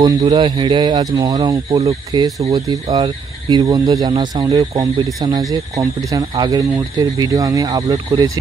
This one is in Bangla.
বন্ধুরা, হেঁড়ায় আজ মহরম উপলক্ষে শুভদীপ আর বীরবন্ধু জানা সাউন্ডের কম্পিটিশান আছে। কম্পিটিশান আগের মুহূর্তের ভিডিও আমি আপলোড করেছি।